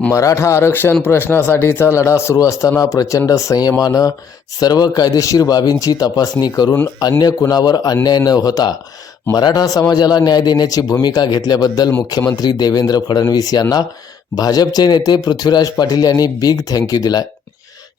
मराठा आरक्षण प्रश्नासाठीचा लढा सुरू असताना प्रचंड संयमानं सर्व कायदेशीर बाबींची तपासणी करून अन्य कुणावर अन्याय न होता मराठा समाजाला न्याय देण्याची भूमिका घेतल्याबद्दल मुख्यमंत्री देवेंद्र फडणवीस यांना भाजपचे नेते पृथ्वीराज पाटील यांनी बिग थँक्यू दिलाय.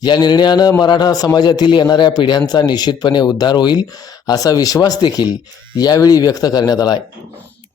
या निर्णयानं मराठा समाजातील येणाऱ्या पिढ्यांचा निश्चितपणे उद्धार होईल असा विश्वास देखील यावेळी व्यक्त करण्यात आला आहे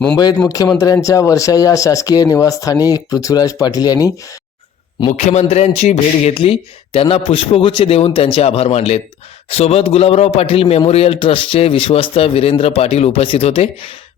मुंबईत मुख्यमंत्र्यांच्या वर्षा या शासकीय निवासस्थानी पृथ्वीराज पाटील यांनी मुख्यमंत्र्यांची भेट घेतली. त्यांना पुष्पगुच्छ देऊन त्यांचे आभार मानलेत. सोबत गुलाबराव पाटील मेमोरियल ट्रस्टचे विश्वस्त वीरेंद्र पाटील उपस्थित होते.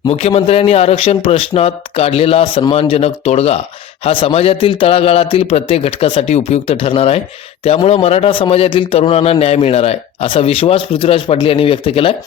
मुख्यमंत्र्यांनी आरक्षण प्रश्नात काढलेला सन्मानजनक तोडगा हा समाजातील तळागाळातील प्रत्येक घटकासाठी उपयुक्त ठरणार आहे. त्यामुळं मराठा समाजातील तरुणांना न्याय मिळणार आहे असा विश्वास पृथ्वीराज पाटील यांनी व्यक्त केलाय.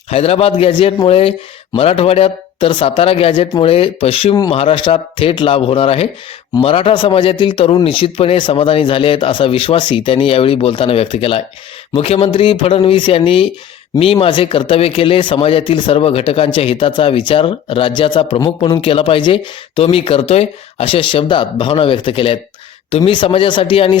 हैदराबाद गॅझेटमुळे मराठवाड्यात तर सातारा गॅजेटमुळे पश्चिम महाराष्ट्रात थेट लाभ होणार आहे. मराठा समाजातील तरुण निश्चितपणे समाधानी झाले आहेत असा विश्वासही त्यांनी यावेळी बोलताना व्यक्त केला आहे मुख्यमंत्री फडणवीस यांनी मी माझे कर्तव्य केले समाजातील सर्व घटकांच्या हिताचा विचार राज्याचा प्रमुख म्हणून केला पाहिजे तो मी करतोय अशा शब्दात भावना व्यक्त केल्या आहेत. तुम्ही समाजासाठी आणि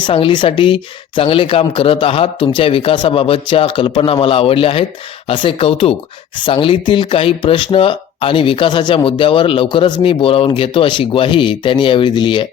सांगलीसाठी चांगले काम करत आहात तुमच्या विकासाबाबतच्या कल्पना मला आवडल्या आहेत. असे कौतुक सांगलीतील काही प्रश्न आणि विकासाच्या मुद्द्यावर लवकरच मी बोलावून घेतो अशी ग्वाही त्यांनी यावेळी दिली आहे.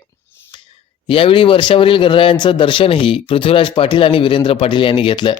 यावेळी वर्षावरील गणरायांचं दर्शनही पृथ्वीराज पाटील आणि वीरेंद्र पाटील यांनी घेतलं.